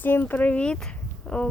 Всім привіт!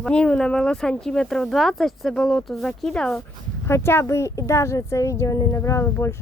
Снігу намало сантиметрів 20, це болото закидало. Хоча б навіть це відео не набрало більше.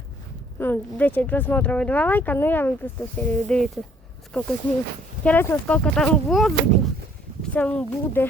Ну, 10 просмотрів і 2 лайка, ну я випустив серію. Дивіться, скільки снігу. Інтересно, скільки там возиків цьому буде.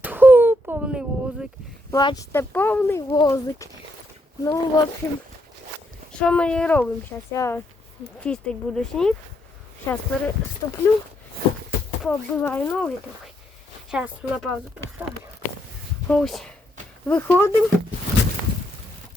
Ту, повний возик. Бачите, повний возик. Ну, в общем, що ми і робимо зараз? Я чистить буду сніг. Зараз переступлю, побиваю ноги трохи. Зараз на паузу поставлю. Ось. Виходимо.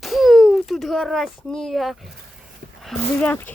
Фу, тут гора сніга. Девятки.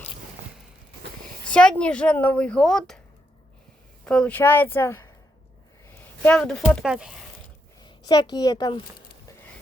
Сьогодні вже Новий год. Получается, я буду фоткать всякие там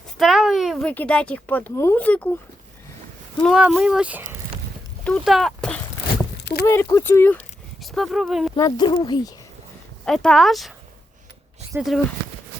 страви, викидати їх під музику. Ну а ми ось тут а, дверку цю спробуємо на другий етаж. Це треба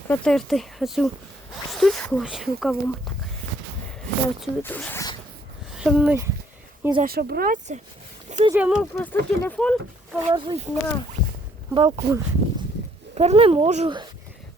протерти оцю штучку ось рукавом так. Оцю теж. Щоб ми не за що братися. Тут я мог просто телефон положити на балкон. Тепер не можу.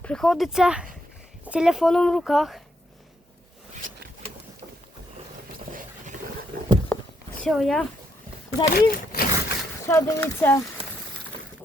Приходиться телефоном в руках. Все, я заліз. Що дивіться,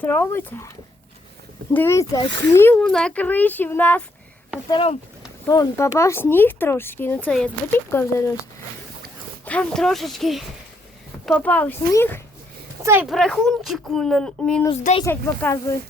робиться. Дивіться, снігу на криші в нас на втором. Вон, попав сніг трошки, ну це я з ботинком занес. Там трошечки попав сніг. Цей брехунчику на мінус 10 показує.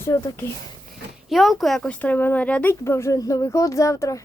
Все-таки. Йолку якось треба нарядити, бо вже Новий год завтра.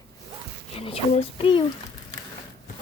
Я нічого не спію.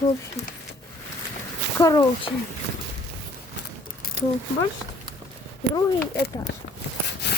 В общем. Коротше. Ну, Бачите? Другий етаж.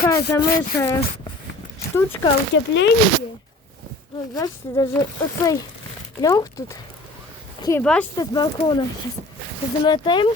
Така замиша штучка утеплення. Ну, бачите, даже оцей льох тут. Такий, бачите, з балкона. Зараз заметемо.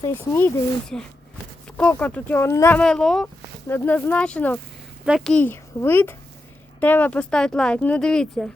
Цей сніг, дивіться. Тут його намело. Однозначно такий вид. Треба поставити лайк. Ну дивіться.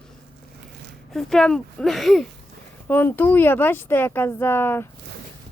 Тут прям вон туя, бачите, яка за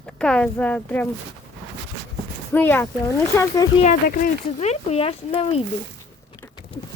така за прям. Ну як його? Ну зараз, якщо я закрию цю дверку, я ж не вийду.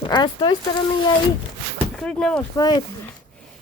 А з тої сторони я її відкрити не можу. Поэтому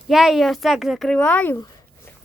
я її ось так закриваю.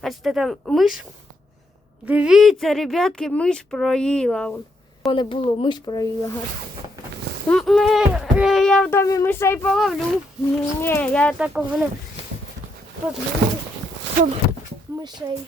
Бачите, там миш. Дивіться, ребятки, миш проїла. О, не було, миш проїла. Не, не, я в домі мишей половлю. Ні, я такого не мишей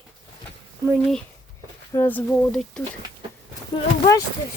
мені розводить тут. Ну, бачите,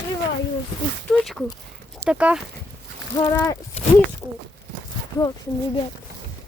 ось цю штучку. Така гора снізку. В ребят,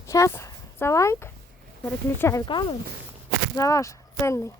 сейчас за лайк, переключаю камеру, за ваш ценний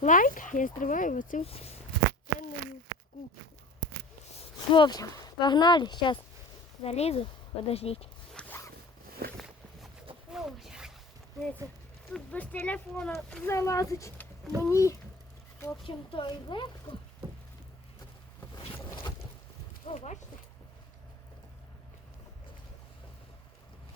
лайк я стриваю в оцю ценную кучку. В общем, погнали, сейчас залезу, подождите. Тут без телефона залазить мені, в общем, то і легко. О, бачите?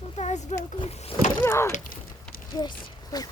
Тут ось балкон. Есть. Вот.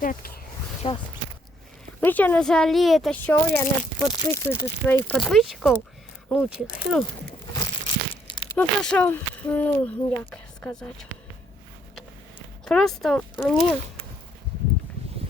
Сейчас. Вы что, не жалеете, що я не підписую тут своїх підписчиків лучших? Ну, ну то що, ну, як сказати. Просто мені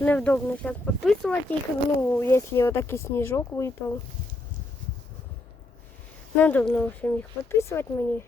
невдобно зараз підписувати їх, ну, якщо отакий сніжок випав. Неудобно, в общем, їх підписувати мені.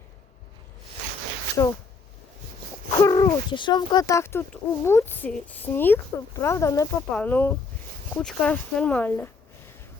Що? Коротше, що в котах тут у будці сніг, правда, не попав. Ну, кучка нормальна.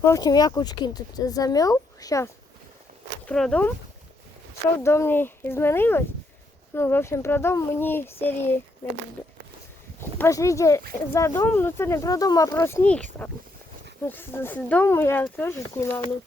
В общем, я кучки тут замів. Зараз про дом. Що в домі змінилось? Ну, в общем, про дом мені серії не буде. Пошліть за дом, ну це не про дом, а про сніг. Ну, з, з дому я теж знімав, ну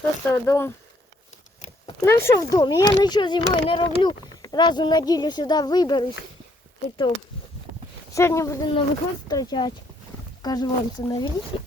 просто дом. Ну що в домі? Я нічого зимою не роблю. Раз у неділю сюди виберусь. І то. Сьогодні буду на виход зустрічати. Кажу вам це на великі.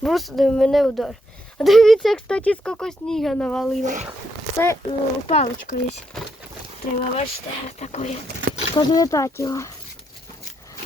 Просто до мене удар. А дивіться, кстати, скільки сніга навалило. Це ну, паличка є. Треба, бачите, такою.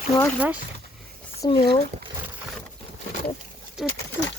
Ось, бачите, смів. Тут, тут, тут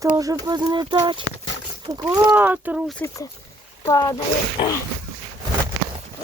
Тоже подметать. О, труситься. Падає.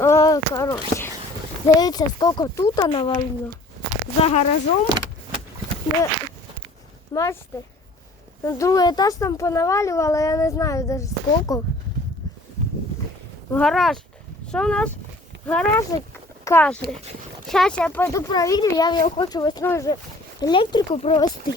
О, коротше. Дивіться, скільки тут навалило. За гаражом. Де- Бачите? На другий етаж там понавалювало, я не знаю навіть скільки. В гараж. Що у нас гаражик каже? Зараз я пойду провірю, я в нього хочу весною вже електрику провести.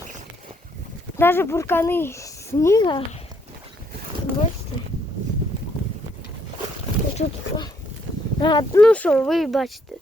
Даже буркани сніга. Бачите? І Тут... А, ну що, ви бачите,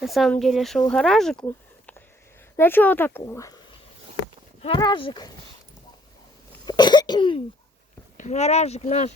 на самом деле, що в гаражику. Нічого такого. Гаражик. Гаражик наш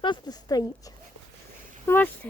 просто стоїть. Бачите?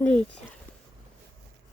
Дивіться.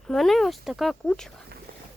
У мене ось така кучка.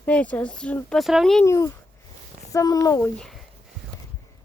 Дивіться, з- по сравнению со мною.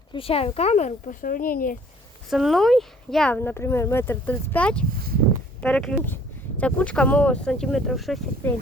Включаю камеру по сравнению со мной. Я, например, метр тридцать пять. Переключ. Ця кучка мого сантиметрів 6-7.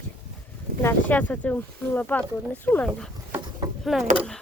Да, сейчас эту лопату отнесу, наверное. Наверное.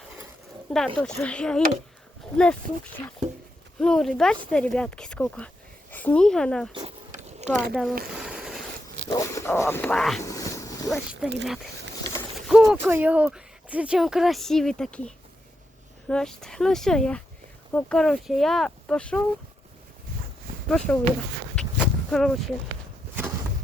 Да, точно, я її несу сейчас. Ну, ви бачите, ребятки, сколько сніга на падало. О, Опа! Бачите, ребята, сколько його. Це чим красивий такий. Бачите, ну все, я. Ну, короче, я пошел. Пошел я. Короче,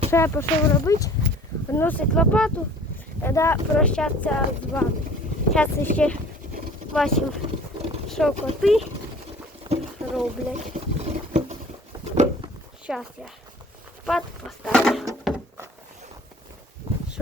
що я пішов робити? Вносить лопату, тоді прощатися з вами. Зараз ще бачимо, що коти роблять. Зараз я спати поставлю.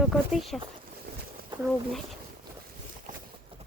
Що коти зараз роблять.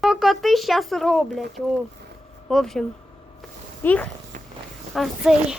Що коти зараз роблять? О, в общем, їх, а цей.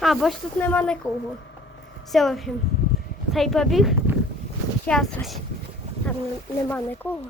А, бо ж тут нема нікого. Все, в общем, цей побіг. Зараз ось. Там нема нікого.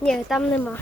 Ні, там нема.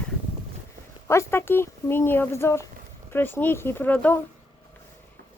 Ось такий міні-обзор про сніг і про дом.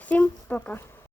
Всім пока.